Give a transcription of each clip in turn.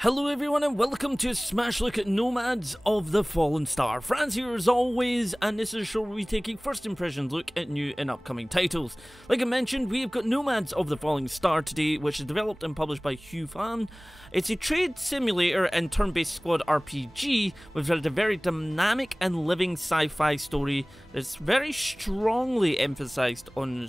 Hello everyone and welcome to smash look at Nomads of the Fallen Star. Frazzz here as always and this is a show where we take a first impressions look at new and upcoming titles. Like I mentioned, we've got Nomads of the Fallen Star today which is developed and published by Huy Phan. It's a trade simulator and turn-based squad RPG with a very dynamic and living sci-fi story that's very strongly emphasized on the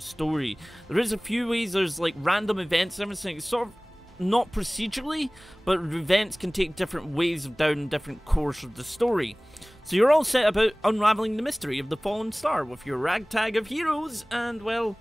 story. There is a few ways, there's like random events and everything, it's sort of not procedurally, but events can take different ways of down different course of the story. So you're all set about unraveling the mystery of the fallen star with your ragtag of heroes, and well,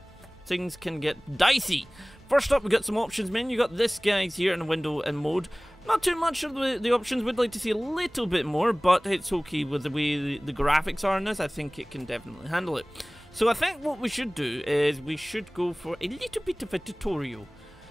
things can get dicey. First up, we got some options menu. You got this guys here in window and mode. Not too much of the, the options. Would like to see a little bit more, but it's okay with the way the, the graphics are in this. I think it can definitely handle it. So I think what we should do is we should go for a little bit of a tutorial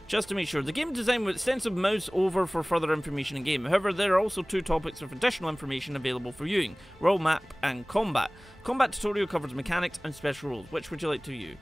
just to make sure. The game design with extensive mouse over for further information in game. However, there are also two topics of additional information available for viewing. World map and combat. Combat tutorial covers mechanics and special rules. Which would you like to view?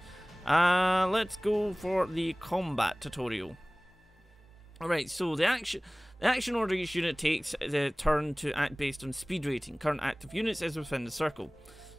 Uh, let's go for the combat tutorial. Alright, so the action... The action order each unit takes the turn to act based on speed rating. Current active units is within the circle.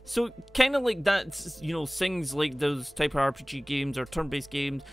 So, kind of like that, you know, things like those type of RPG games or turn-based games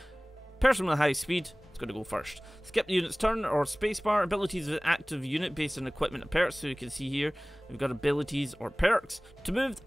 Person with high speed is going to go first. Skip the unit's turn or spacebar. Abilities of an active unit based on equipment and perks. So you can see here, we've got abilities or perks. To move,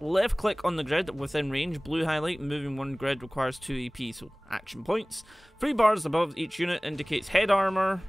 left click on the grid within range. Blue highlight. Moving one grid requires 2 EP, so action points. Three bars above each unit indicates head armor.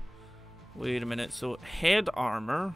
Wait a minute. So head armor,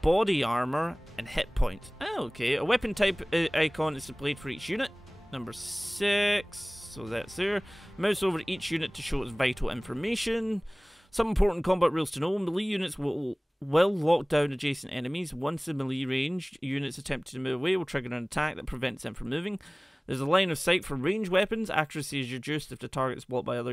body armor, and hit points. Oh, okay. A weapon type uh, icon is displayed for each unit. Number six so that's there. Mouse over each unit to show its vital information. Some important combat rules to know. Melee units will will lock down adjacent enemies. Once the melee range units attempt to move away will trigger an attack that prevents them from moving. There's a line of sight for range weapons. Accuracy is reduced if the target is blocked by other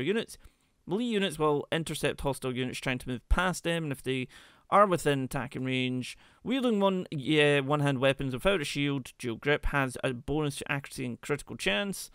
units. Melee units will intercept hostile units trying to move past them, and if they are within attacking range. Wielding one yeah, one-hand weapons without a shield, dual grip, has a bonus to accuracy and critical chance.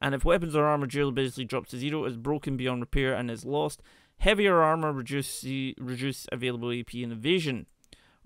And if weapons or armor durability drops to zero, is broken beyond repair and is lost. Heavier armor reduce reduce available AP and evasion.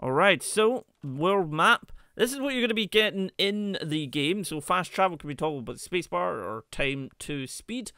Alright, so world map. This is what you're going to be getting in the game. So fast travel can be toggled by spacebar or time to speed.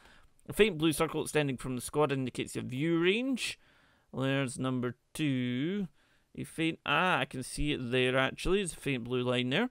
A faint blue circle extending from the squad indicates your view range. There's number two. A faint ah, I can see it there actually. It's a faint blue line there.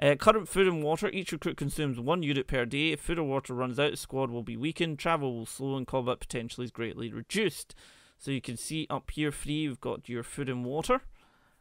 Uh, current food and water. Each recruit consumes one unit per day. If food or water runs out, the squad will be weakened. Travel will slow and combat potentially is greatly reduced. So you can see up here free, we've got your food and water.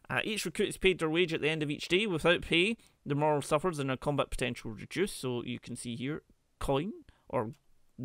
Uh, each recruit is paid their wage at the end of each day. Without pay, the moral suffers and their combat potential reduced. So you can see here, coin or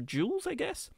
jewels, I guess.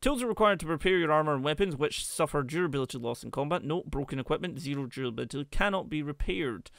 Tools are required to repair your armor and weapons, which suffer durability loss in combat. Note, broken equipment, zero durability, cannot be repaired.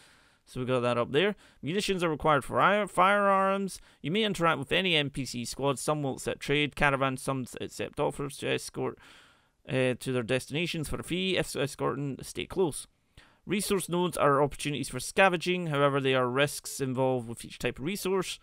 So we got that up there. Munitions are required for firearms. You may interact with any NPC squad. Some will accept trade caravans. Some accept offers to escort uh, to their destinations for a fee. If escorting, stay close. Resource nodes are opportunities for scavenging. However, there are risks involved with each type of resource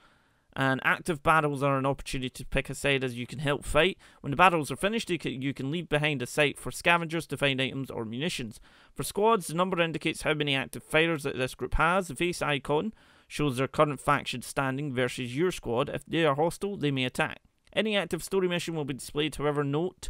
and active battles are an opportunity to pick a side as you can help fight. When the battles are finished, you can, you can leave behind a site for scavengers to find items or munitions. For squads, the number indicates how many active fighters that this group has. The face icon shows their current faction standing versus your squad. If they are hostile, they may attack. Any active story mission will be displayed, however, note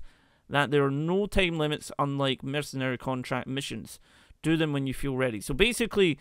that there are no time limits unlike mercenary contract missions. Do them when you feel ready. So basically,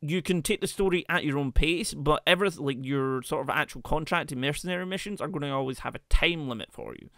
you can take the story at your own pace, but everything like your sort of actual contract and mercenary missions are going to always have a time limit for you.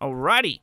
Alrighty.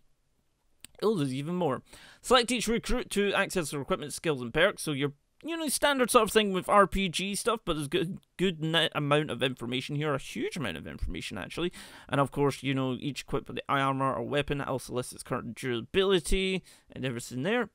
Oh, there's even more. Select each recruit to access their equipment, skills, and perks. So you're you know standard sort of thing with RPG stuff, but there's good good amount of information here, a huge amount of information actually. And of course, you know each equipped with the armor or weapon also lists its current durability and everything there.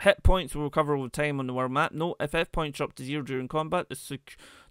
Hit points will recover over time on the world map. Note, if hit points drop to zero during combat, the,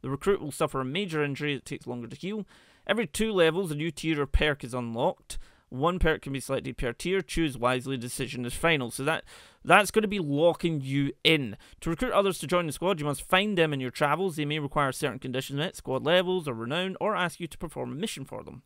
the recruit will suffer a major injury that takes longer to heal. Every two levels, a new tier or perk is unlocked. One perk can be selected per tier. Choose wisely. Decision is final. So that that's going to be locking you in. To recruit others to join the squad, you must find them in your travels. They may require certain conditions met, squad levels or renown, or ask you to perform a mission for them.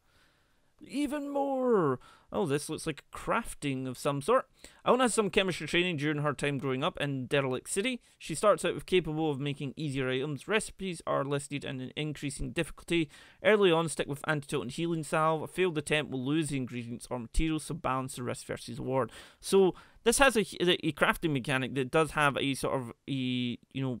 Even more! Oh, this looks like crafting of some sort. Iona has some chemistry training during her time growing up in Derelict City. She starts out with capable of making easier items. Recipes are listed in an increasing difficulty. Early on, stick with antidote and healing salve. A failed attempt will lose the ingredients or materials, so balance the risk versus reward. So this has a, a crafting mechanic that does have a sort of a you know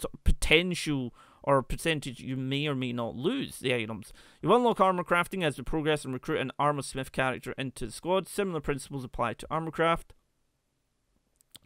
sort of potential or percentage you may or may not lose the items. You unlock armor crafting as you progress and recruit an armor smith character into the squad. Similar principles apply to armor craft.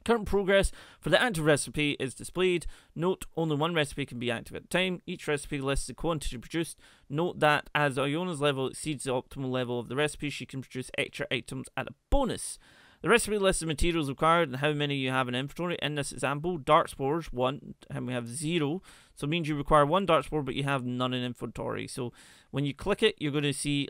Current progress for the active recipe is displayed. Note only one recipe can be active at a time. Each recipe lists the quantity produced. Note that as Iona's level exceeds the optimal level of the recipe, she can produce extra items at a bonus. The recipe lists the materials required and how many you have in inventory. In this example, dark spores, one, and we have zero. So it means you require one dark spore, but you have none in inventory. So when you click it, you're going to see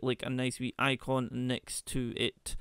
like a nice wee icon next to it.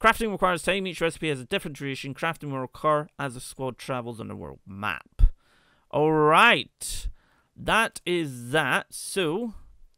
Crafting requires time. Each recipe has a different duration. Crafting will occur as the squad travels on the world map. Alright. That is that. So,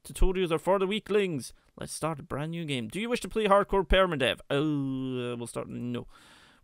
tutorials are for the weaklings. Let's start a brand new game. Do you wish to play hardcore permadeath? Oh, we'll start. No.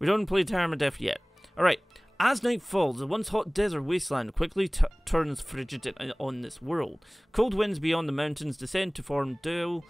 We don't play permadeath yet. Alright. As night falls, the once hot desert wasteland quickly turns frigid on this world. Cold winds beyond the mountains descend to form dew,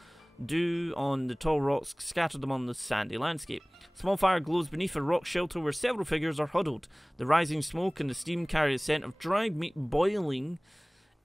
dew on the tall rocks scattered among the sandy landscape. Small fire glows beneath a rock shelter where several figures are huddled. The rising smoke and the steam carry a scent of dried meat boiling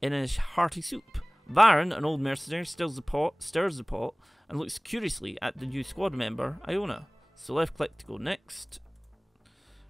in a hearty soup. Varen, an old mercenary, stirs the pot, stirs the pot and looks curiously at the new squad member, Iona. So left click to go next.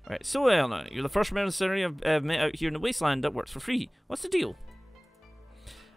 Right, so Iona, you're the first mercenary I've uh, met out here in the wasteland that works for free. What's the deal?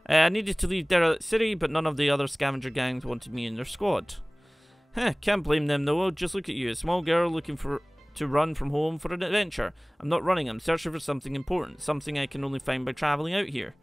Uh, I needed to leave Derelict City, but none of the other scavenger gangs wanted me in their squad. Can't blame them though, just look at you, a small girl looking for to run from home for an adventure. I'm not running, I'm searching for something important, something I can only find by travelling out here.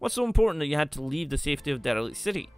What's so important that you had to leave the safety of Derelict City?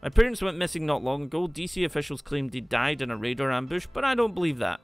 My parents went missing not long ago. DC officials claimed they died in a raider ambush, but I don't believe that.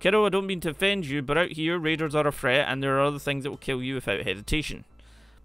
Kiddo, I don't mean to offend you, but out here, raiders are a threat, and there are other things that will kill you without hesitation.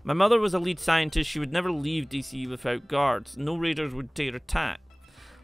My mother was a lead scientist. She would never leave DC without guards. No raiders would dare attack.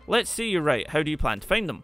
Let's say you're right. How do you plan to find them?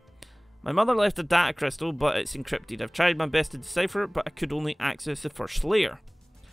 My mother left a data crystal, but it's encrypted. I've tried my best to decipher it, but I could only access the first layer.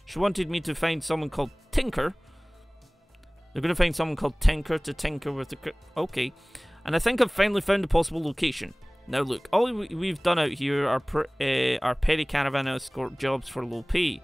She wanted me to find someone called Tinker. They're going to find someone called Tinker to tinker with the... Okay. And I think I've finally found a possible location. Now look, all we've done out here are, per, uh, are petty caravan escort jobs for low pay.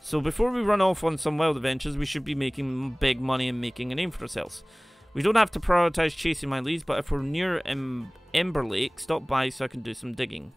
So before we run off on some wild adventures, we should be making big money and making a name for ourselves. We don't have to prioritize chasing my leads, but if we're near em Ember Lake, stop by so I can do some digging.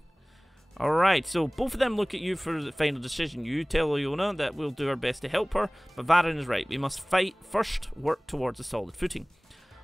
Alright, so both of them look at you for the final decision. You tell Iona that we'll do our best to help her, but Varen is right. We must fight first, work towards a solid footing.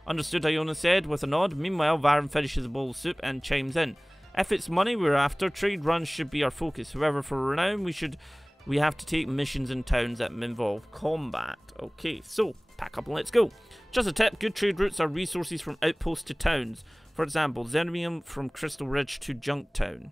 Understood, Iona said with a nod. Meanwhile, Varen finishes a bowl of soup and chimes in. If it's money we're after, trade runs should be our focus. However, for renown, we should we have to take missions in towns that involve combat. Okay, so pack up and let's go. Just a tip, good trade routes are resources from outposts to towns. For example, Xermium from Crystal Ridge to Junktown.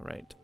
Alright.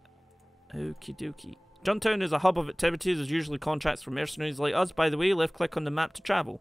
Okie dokie. Junktown is a hub of activities. There's usually contracts for mercenaries like us. By the way, left click on the map to travel.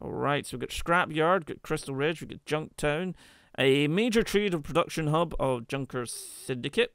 Alright, so we've got Scrapyard, got Crystal Ridge, we've got Junktown. A major trade of production hub of Junker Syndicate.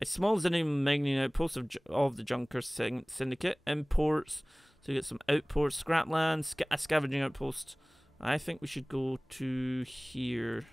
A small Xenium mining outpost of, of the Junker Syndicate. Imports. So we get some outports. Scrapland, sca a scavenging outpost. I think we should go to here.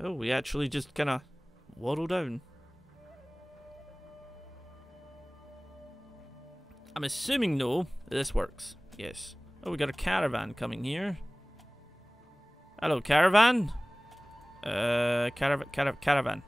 Oh, we actually just kind of waddle down. I'm assuming, no, this works. Yes. Oh, we got a caravan coming here. Hello, caravan. Uh, caravan, caravan, caravan.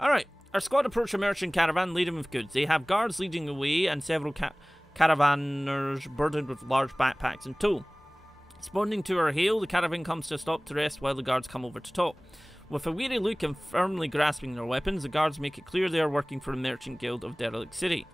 Alright. Our squad approach a merchant caravan laden with goods. They have guards leading the way and several ca caravanners burdened with large backpacks and tow. Responding to our hail, the caravan comes to a stop to rest while the guards come over to talk. With a weary look and firmly grasping their weapons, the guards make it clear they are working for the Merchant Guild of Derelict City.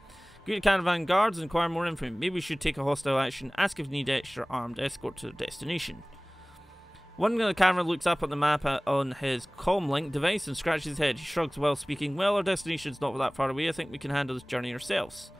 Greet caravan guards and inquire more information. Maybe we should take a hostile action, ask if you need extra armed escort to the destination. One of the caravan looks up at the map on his comlink device and scratches his head. He shrugs while speaking, Well, our destination's not that far away. I think we can handle this journey ourselves.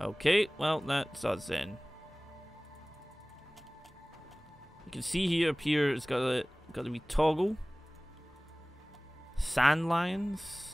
Okay, well, that's us then. You can see here up here it's got a got to be toggle. Sand lions.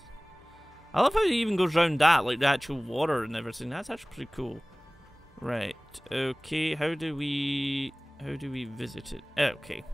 I love how it even goes around that, like the actual water and everything. That's actually pretty cool. Right. Okay. How do we how do we visit it? Okay.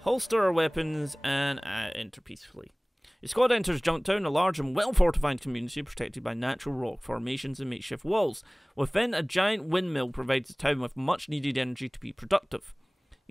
Holster our weapons and uh, enter peacefully. Your squad enters Junktown, a large and well-fortified community protected by natural rock formations and makeshift walls. Within, a giant windmill provides the town with much-needed energy to be productive.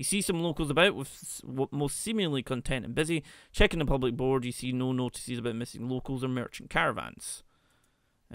You see some locals about, with most seemingly content and busy. Checking the public board, you see no notices about missing locals or merchant caravans.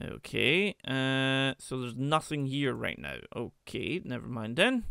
Okay, uh, so there's nothing here right now. Okay, never mind then.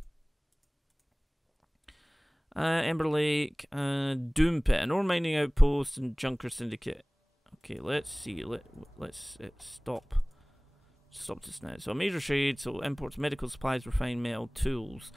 Uh, Ember Lake, uh, Doom Pit, an ore mining outpost, and Junker Syndicate. Okay, let's see. Let let's, let's stop. Stop this now. So major trade. So imports medical supplies, refined metal, tools.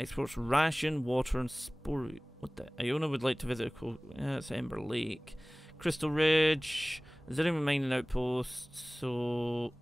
Exports ration, water, and spore. What the? Iona would like to visit. Yeah, it's Ember Lake, Crystal Ridge. Even mining outpost? So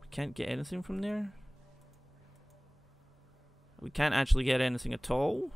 we can't get anything from there. We can't actually get anything at all.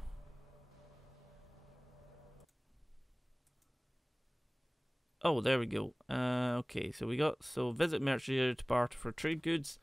Oh, there we go. Uh, okay, so we got so visit merchant to barter for trade goods.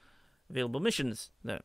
Available missions there.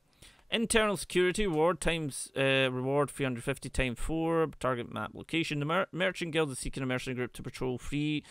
Internal security reward times uh, reward 350 times 4 target map location. The mer merchant guild is seeking a merchant group to patrol free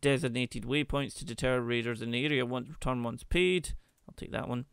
designated waypoints to deter raiders in the area. Once return once paid. I'll take that one.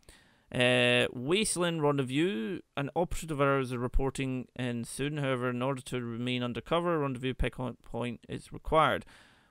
Uh, Wasteland Rendezvous. An operative hours are reporting in soon. However, in order to remain undercover, rendezvous point is required.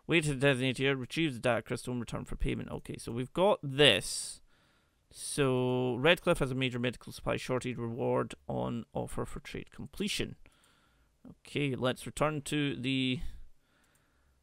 Wait to the designated area, retrieve the data crystal, and return for payment. Okay, so we've got this. So, Redcliffe has a major medical supply shortage reward on offer for trade completion. Okay, let's return to the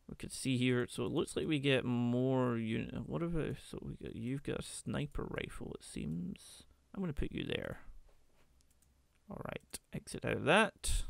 we could see here. So it looks like we get more unit. What about so we got you've got a sniper rifle. It seems. I'm going to put you there. All right, exit out of that.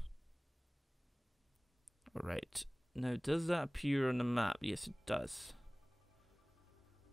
All right. Now, does that appear on the map? Yes, it does.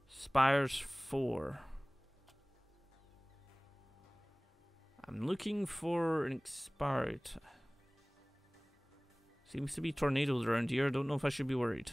Spires 4. I'm looking for an expired. Seems to be tornadoes around here. Don't know if I should be worried.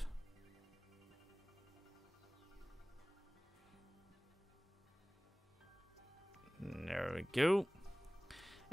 There we go.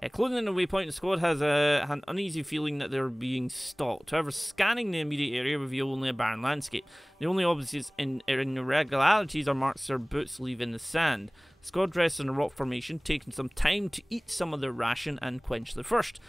Uh, clothing in the waypoint, the squad has a, an uneasy feeling that they're being stalked. However, scanning the immediate area reveal only a barren landscape. The only obvious in irregularities are marks their boots leave in the sand. Squad rests in a rock formation, taking some time to eat some of their ration and quench their thirst.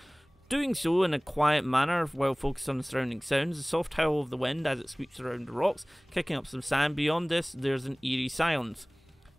Doing so in a quiet manner while focused on the surrounding sounds, the soft howl of the wind as it sweeps around the rocks, kicking up some sand. Beyond this, there's an eerie silence.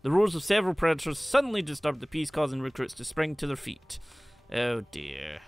The roars of several predators suddenly disturb the peace, causing recruits to spring to their feet. Oh dear.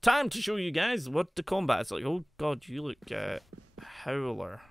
Time to show you guys what the combat is like. Oh god, you look uh, howler.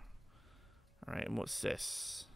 Alright, and what's this?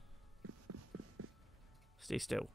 Stay still.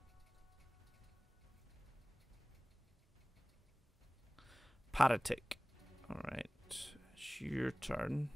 Paratic. Alright. It's your turn.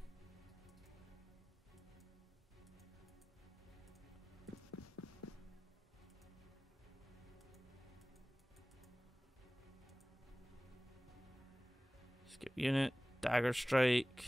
Skip unit. Dagger strike.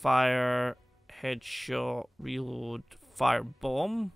Fire. Headshot. Reload. Fire bomb.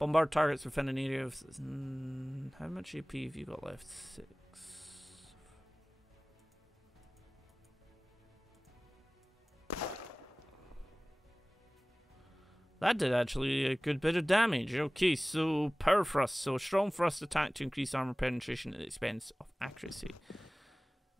Bombard targets within an area of... Mm, how much AP have you got left? Six. That did actually a good bit of damage. Okay, so power thrust. So strong thrust attack to increase armor penetration at the expense of accuracy.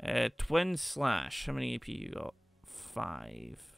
Uh, twin slash. How many AP you got? Five.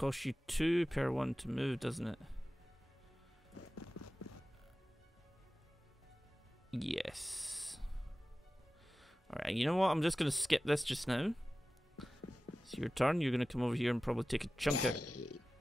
Costs you two per one to move, doesn't it? Yes. Alright, you know what? I'm just going to skip this just now. It's your turn. You're going to come over here and probably take a chunk out.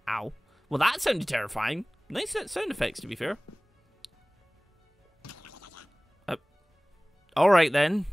Ow. Well, that sounded terrifying. Nice sound effects, to be fair. Uh, Alright then.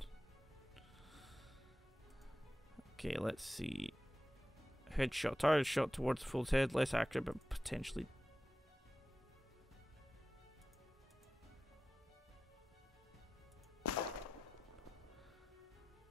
Okay, let's see. Headshot. Target shot towards the fool's head. Less accurate, but potentially.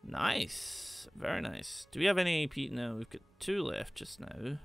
Nice. Very nice. Do we have any AP? No, we've got two left just now.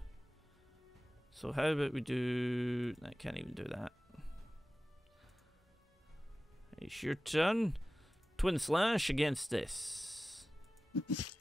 So how about we do... I can't even do that. It's your turn. Twin slash against this.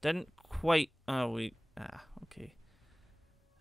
Didn't quite... Oh, we... Ah, okay.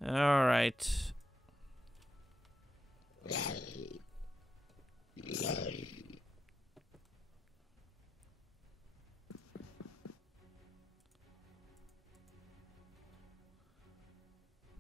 Alright.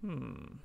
Hmm.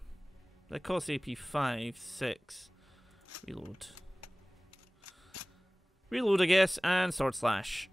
That costs AP 5, 6. Reload. Reload, I guess, and sword slash.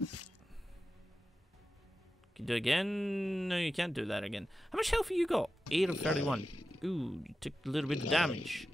Can you do it again? No, you can't do that again. How much health have you got? 8 of 31. Ooh, you took a little bit of damage.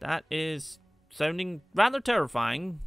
That is sounding rather terrifying.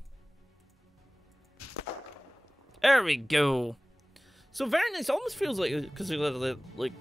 There we go. So very nice. Almost feels like because like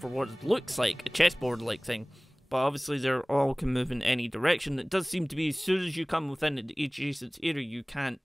for what it looks like, a chessboard-like thing. But obviously they all can move in any direction. It does seem to be as soon as you come within the adjacent area, you can't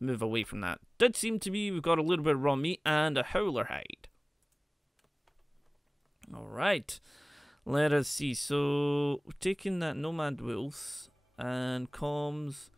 move away from that. Does seem to be we've got a little bit of raw meat and a howler hide. Alright. Let us see. So, taking that Nomad Wolves and comms.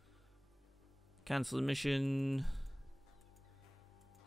Cancel the mission.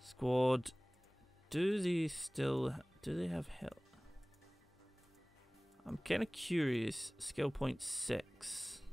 Squad. Do they still... Do they have help? I'm kind of curious. Skill point 6.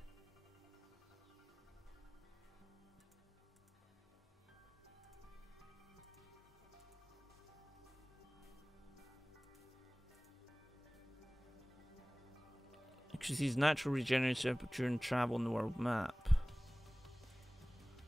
Xerxes' natural regeneration during travel on the world map.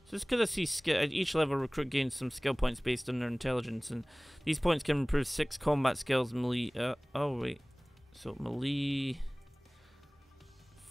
So because I see skill at each level recruit gains some skill points based on their intelligence and these points can improve six combat skills melee uh, oh wait. So melee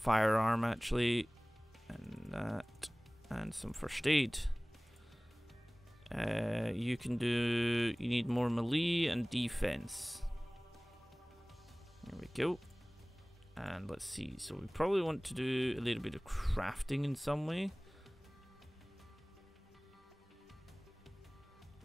firearm actually and that and some first aid. Uh, you can do you need more melee and defense. There we go. And let's see, so we probably want to do a little bit of crafting in some way.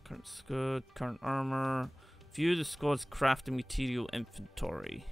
Current squad, current armor. View the squad's crafting material inventory.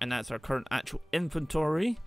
and that's our current actual inventory.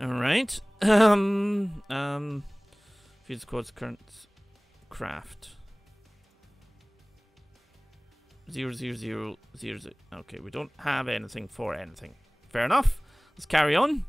Alright. Um, um, view the Squad's current craft. Zero, zero, zero, zero, zero. Okay, we don't have anything for anything. Fair enough. Let's carry on.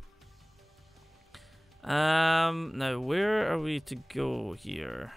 Um, now where are we to go here?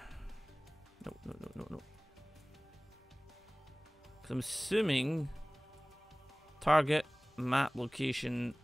No, no, no, no, no. Because I'm assuming target map location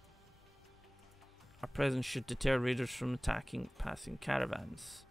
our presence should deter raiders from attacking passing caravans.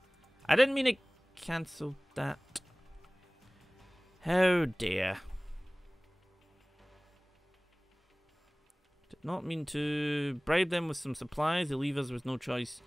I didn't mean to cancel that. How dare. Not mean to bribe them with some supplies. They leave us with no choice.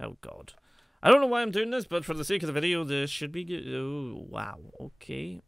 Oh god. I don't know why I'm doing this, but for the sake of the video, this should be good. Oh, wow. Okay.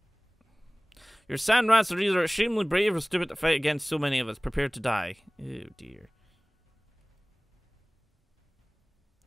Your sand rats are either extremely brave or stupid to fight against so many of us. Prepared to die. Oh dear.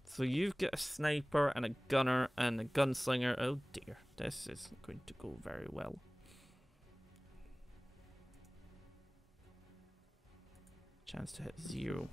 So you've got a sniper and a gunner and a gunslinger. Oh dear. This isn't going to go very well. Chance to hit zero.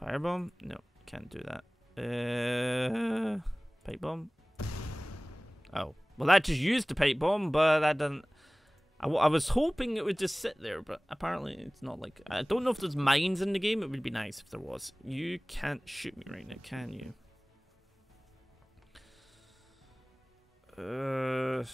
Firebomb? No, can't do that. Uh, pipe bomb? Oh. Well, that just used the pipe bomb, but that doesn't... I, I was hoping it would just sit there, but apparently it's not like... I don't know if there's mines in the game. It would be nice if there was. You can't shoot me right now, can you? Uh...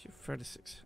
You're 36.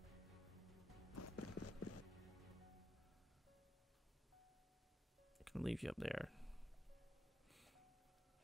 leave you up there.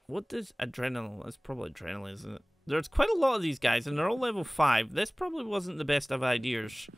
What does adrenaline? That's probably adrenaline, isn't it? There's quite a lot of these guys, and they're all level 5. This probably wasn't the best of ideas.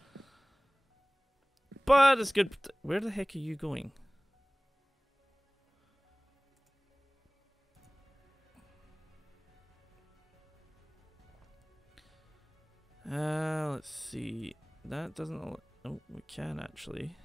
But it's good. Where the heck are you going? Uh, let's see. That doesn't... Oh, we can actually.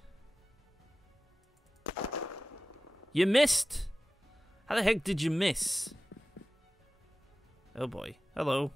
You missed. How the heck did you miss? Oh boy. Hello.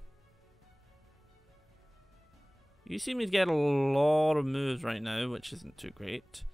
You seem to get a lot of moves right now, which isn't too great.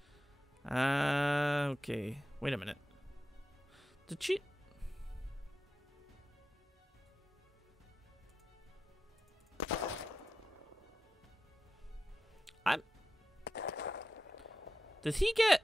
Uh, okay. Wait a minute. Did she? I'm. Did he get?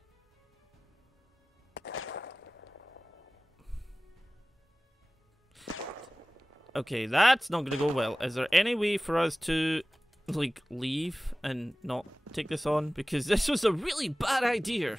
Okay, that's not gonna go well. Is there any way for us to, like, leave and not take this on? Because this was a really bad idea.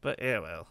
But yeah, well.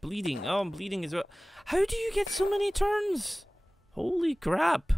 Bleeding. Oh, I'm bleeding as well. How do you get so many turns? Holy crap.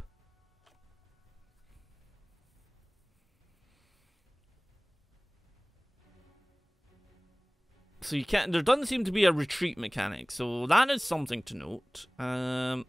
So you can't. There doesn't seem to be a retreat mechanic, so that is something to note. Um,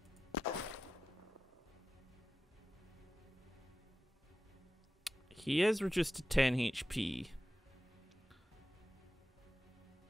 he is reduced to 10 HP.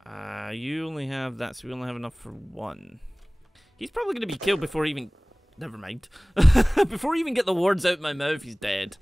Uh, you only have that, so we only have enough for one. He's probably going to be killed before even. Never mind. before even get the words out my mouth, he's dead.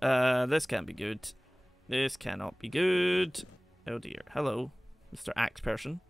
Uh, this can't be good. This cannot be good. Oh dear. Hello, Mr. Axe Person.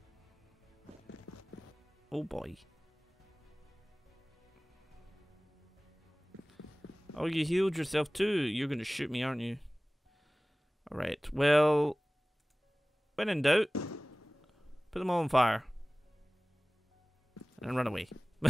Oh boy. Oh, you healed yourself too. You're going to shoot me, aren't you? Alright, well. When in doubt, put them all on fire. And run away.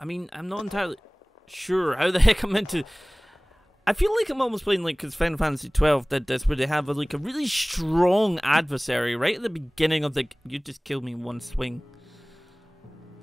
I mean, I'm not entirely sure how the heck I'm meant to. I feel like I'm almost playing like because Final Fantasy twelve did this, where they have a, like a really strong adversary right at the beginning of the. You just killed me in one swing.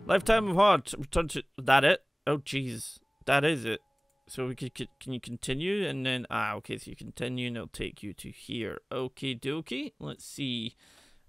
Lifetime of Heart. Return to that. It. Oh jeez, that is it. So we could, could can you continue and then ah okay so you continue and it'll take you to here. Okay dokie. Let's see.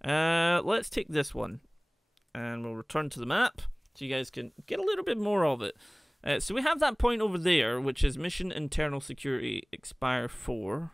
Uh, let's take this one, and we'll return to the map so you guys can get a little bit more of it. Uh, so we have that point over there, which is Mission Internal Security Expire 4.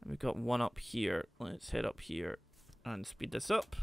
And we've got one up here. Let's head up here and speed this up.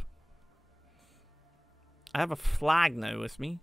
I have a flag now with me,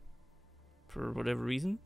for whatever reason.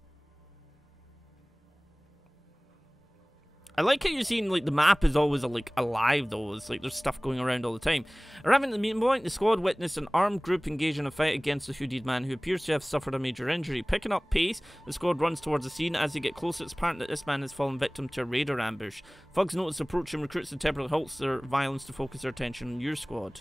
I like how you're seeing like the map is always like alive though. It's like there's stuff going around all the time. Arriving at the meeting point, the squad witnessed an armed group engage in a fight against the hooded man who appears to have suffered a major injury. Picking up pace, the squad runs towards the scene. As they get closer, it's apparent that this man has fallen victim to a raider ambush. Thugs notice approach and recruits and temporarily halts their violence to focus their attention on your squad.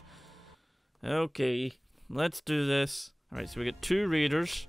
Okay, let's do this. Alright, so we get two raiders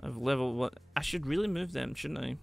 of level one. I should really move them, shouldn't I?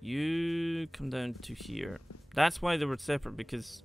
You come down to here. That's why they were separate because,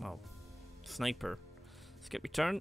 well, sniper. Skip your turn.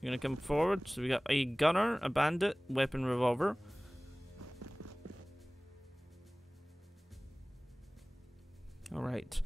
You're gonna come forward. So we got a gunner, a bandit, weapon, revolver. All right.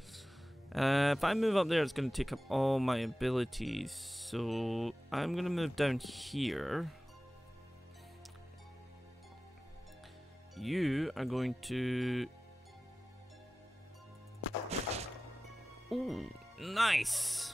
Uh, if I move up there, it's gonna take up all my abilities. So I'm gonna move down here. You are going to Ooh, nice.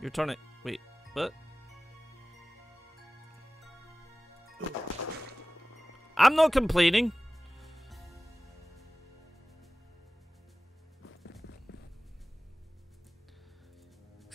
Your turn it. Wait, what? I'm not complaining.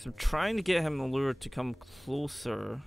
I'm trying to get him the lure to come closer.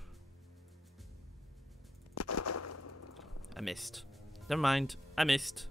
I missed. Never mind. I missed.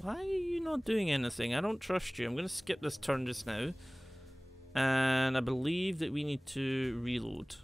Why are you not doing anything? I don't trust you. I'm going to skip this turn just now. And I believe that we need to reload.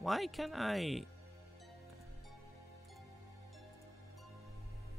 Why can't I...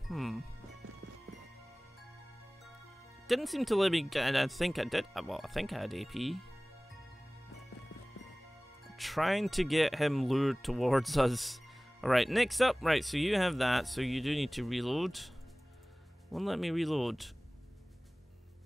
Hmm. Didn't seem to let me get, I think I did, uh, well, I think I had AP. trying to get him lured towards us. Alright, next up, right, so you have that, so you do need to reload. Won't let me reload.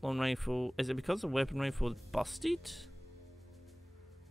Long rifle. Is it because the weapon rifle busted?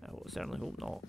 I will certainly hope not.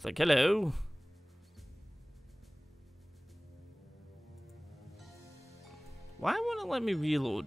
It's like, hello. Why won't it let me reload?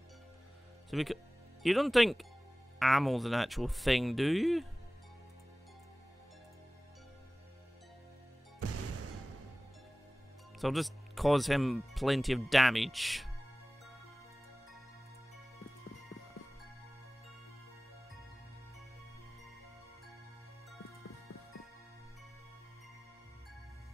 So because you don't think ammo's an actual thing, do you? So I'll just cause him plenty of damage.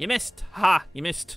You missed! Ha! You missed.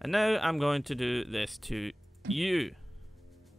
And now I'm going to do this to you.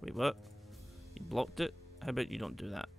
Wait, what? You blocked it? How about you don't do that?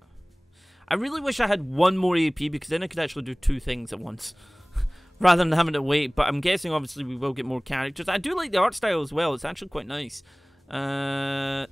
I really wish I had one more AP because then I could actually do two things at once. Rather than having to wait. But I'm guessing obviously we will get more characters. I do like the art style as well. It's actually quite nice. Uh,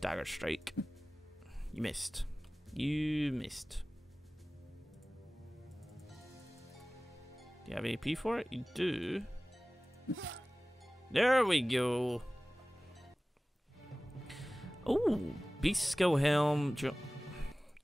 dagger strike. You missed. You missed. Do you have AP for it? You do. There we go. Oh, beast skill helm.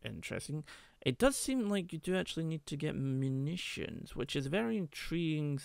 Interesting. It does seem like you do actually need to get munitions, which is very intriguing.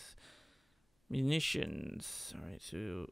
Munitions. Alright, so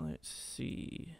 let's see.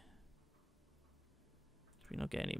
Did we not get any?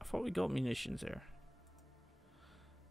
I thought we got munitions there.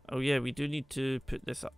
Oh yeah, we do need to put this up.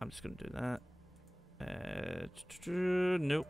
I'm just going to do that. Uh, nope.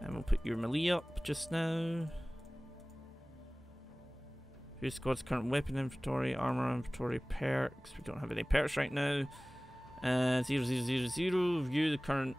And we'll put your melee up just now. Your squad's current weapon inventory, armor inventory, perks. We don't have any perks right now. Uh, zero zero zero zero. View the current.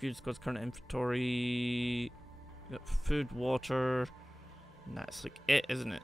View the squad's current inventory. got food, water. And that's like it, isn't it?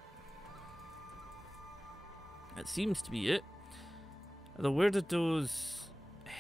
That seems to be it. Although, where did those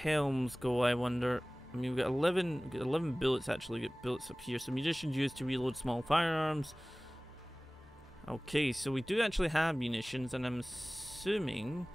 helms go, I wonder? I mean, we've got 11, we've got 11 bullets actually, we bullets up here. So munitions used to reload small firearms. Okay, so we do actually have munitions, and I'm assuming...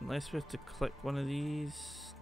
Unless we have to click one of these...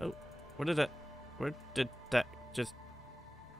Oh, where did that... Where did that just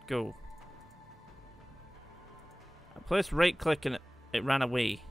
go? I pressed right click and it it ran away.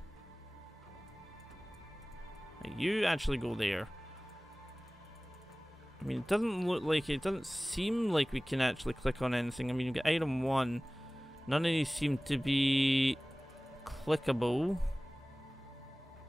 You actually go there. I mean, it doesn't look like it doesn't seem like we can actually click on anything. I mean, you get item one. None of these seem to be clickable.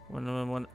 One, one, one.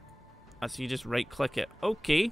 Ah, so you just right click it. Okay.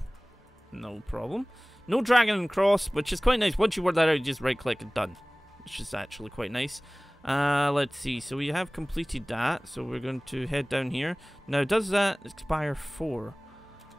No problem. No dragon and cross, which is quite nice. Once you work that out, you just right click and done. Which is actually quite nice. Uh, let's see. So we have completed that. So we're going to head down here. Now, does that expire 4?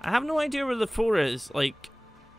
I have no idea where the 4 is. Like,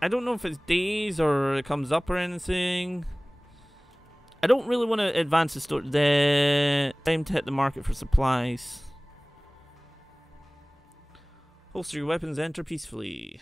I don't know if it's days or it comes up or anything. I don't really want to advance the store. The time to hit the market for supplies. Holster your weapons, enter peacefully.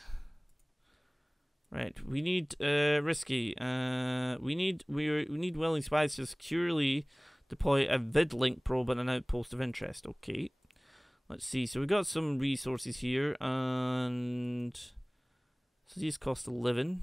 Right, we need uh risky. Uh we need we we need willing spies to securely Deploy a vidlink probe at an outpost of interest. Okay. Let's see. So we've got some resources here, and so these cost 11.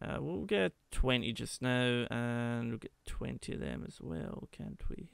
Uh, we'll get 20 just now, and we'll get 20 of them as well, can't we?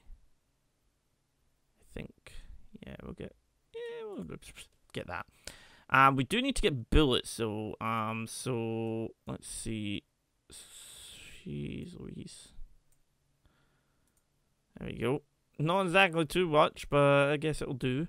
I think. Yeah, we'll get. Yeah, we'll get that. Um, we do need to get bullets, so um, so let's see. Jeez Louise. There we go. Not exactly too much, but I guess it'll do.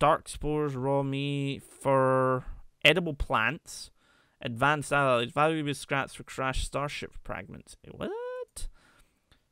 Dark spores, raw meat for edible plants. Advanced alloys, valuable scraps for crashed starship fragments. Eh, what?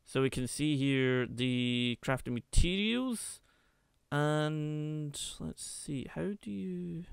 So we can see here the crafting materials. And let's see, how do you...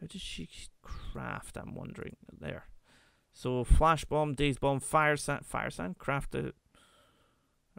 How does she craft, I'm wondering. There. So flash bomb, daze bomb, fire sand, fire sand, crafted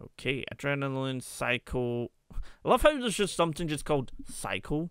Okay, adrenaline, psycho, I love how there's just something just called cycle.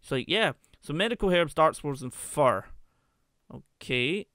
It's like, yeah. So medical herbs, dark spores, and fur. Okay.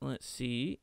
Let's see.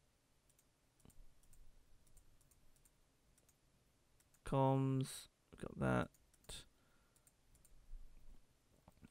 Comms. Got that.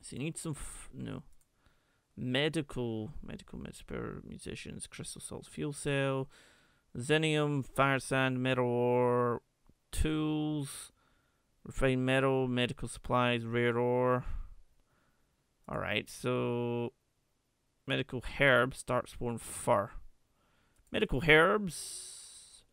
So you need some. no. Medical. Medical med musicians. Crystal salts. Fuel cell. Xenium. Fire sand. Metal ore. Tools. Refined metal. Medical supplies. Rare ore. Alright, so medical herbs, dark spawn fur. Medical herbs.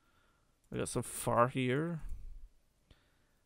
We got some fur here.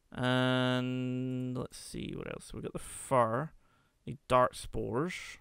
And let's see what else. We got the fur. Need dark spores.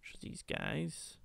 Which are these guys.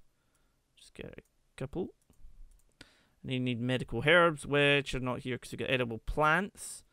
Just get a couple. And you need medical herbs, which are not here because we got edible plants.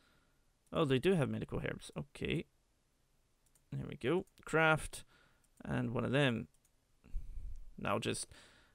Oh, they do have medical herbs. Okay. There we go. Craft. And one of them. Now just...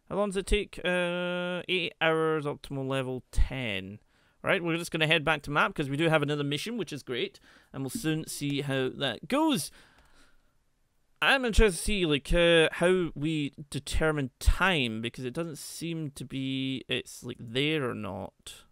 How long does it take? Uh, 8 hours, optimal level 10. Right, we're just going to head back to map because we do have another mission, which is great. And we'll soon see how that goes. I'm interested to see like uh, how we determine time because it doesn't seem to be it's like there or not.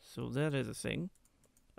So that is a thing.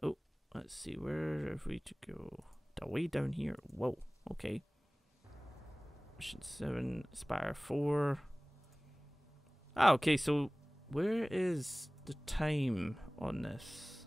Oh, let's see where have we to go? The Way down here. Whoa. Okay. Mission seven, Spire four. Ah, okay. So where is the time on this?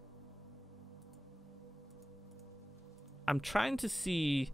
I'm trying to see.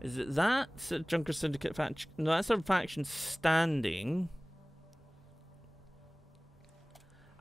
Is it that Junker Syndicate faction? No, that's a faction standing.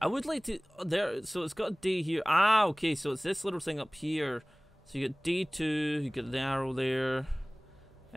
I would like to Oh, there. So it's got a D here. Ah, okay. So it's this little thing up here. So you get D two. You get the arrow there.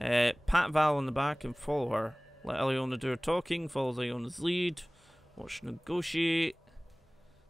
Uh, pat Val on the back and follow her. Let Eliona do her talking. Follow Eliona's lead. Watch negotiate.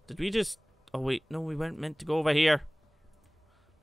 Did we just... Oh, wait. No, we weren't meant to go over here.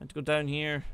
Meant to go down here.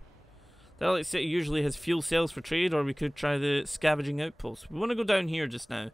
The Elite City usually has fuel cells for trade, or we could try the scavenging outpost. We want to go down here just now.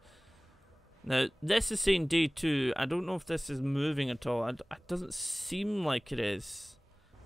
Now, this is saying day two. I don't know if this is moving at all. It doesn't seem like it is.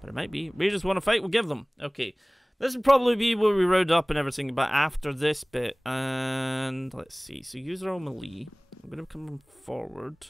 But it might be. Raiders want to fight? We'll give them. Okay. This will probably be where we round up and everything, but after this bit. And let's see. So use our melee. I'm going to come forward.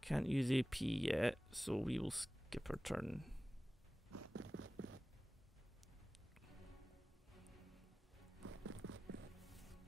Can't use AP yet, so we will skip our turn.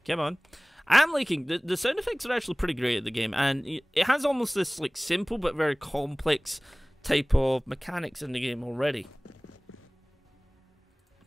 Come on. I'm liking the the sound effects are actually pretty great at the game, and it has almost this like simple but very complex type of mechanics in the game already.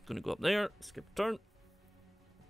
Gonna go up there, skip turn.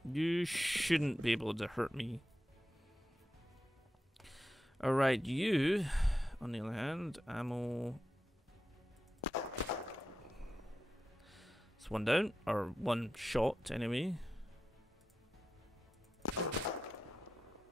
You shouldn't be able to hurt me. Alright, you, on the other hand, ammo. It's one down, or one shot anyway.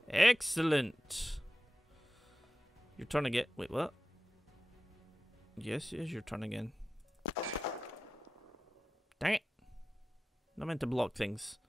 Excellent. Your turn again. Wait, what? Yes, yes, your turn again. Dang it. Not meant to block things.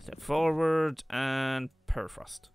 Step forward and Perfrost.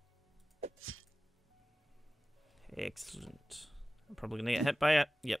Excellent. I'm probably gonna get hit by it. Yep.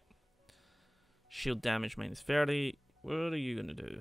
Shield damage minus 30. What are you gonna do?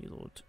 Reload.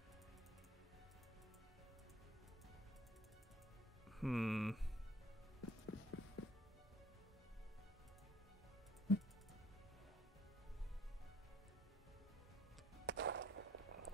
Hmm.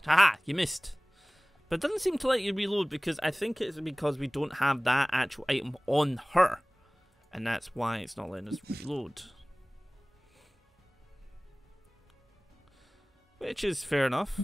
Haha, you missed. But it doesn't seem to let you reload because I think it's because we don't have that actual item on her. And that's why it's not letting us reload. Which is fair enough.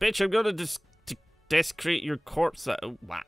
Bitch, I'm gonna just desecrate your corpse. Wow.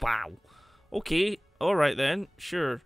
Wow. Okay. Alright then. Sure.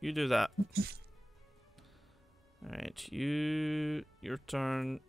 You do that. Alright. You... Your turn.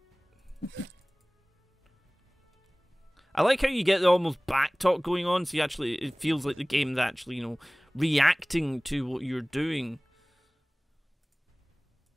I like how you get the almost back talk going on, so you actually it feels like the game's actually, you know, reacting to what you're doing.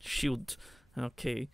Shield. Okay.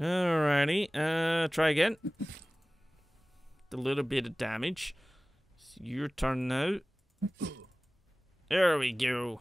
Alrighty. Uh try again. A little bit of damage. It's your turn now. There we go.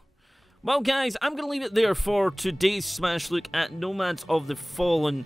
Well, guys, I'm going to leave it there for today's Smash look at Nomads of the Fallen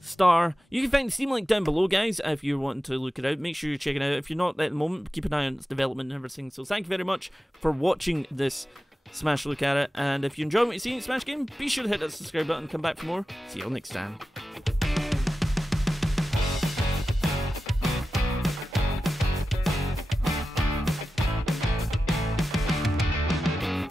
Star. You can find the Steam link down below, guys, if you're wanting to look it out. Make sure you check it out. If you're not at the moment, keep an eye on its development and everything. So thank you very much for watching this Smash a look at it. And if you enjoy what you see Smash Game, be sure to hit that subscribe button and come back for more. See you all next time.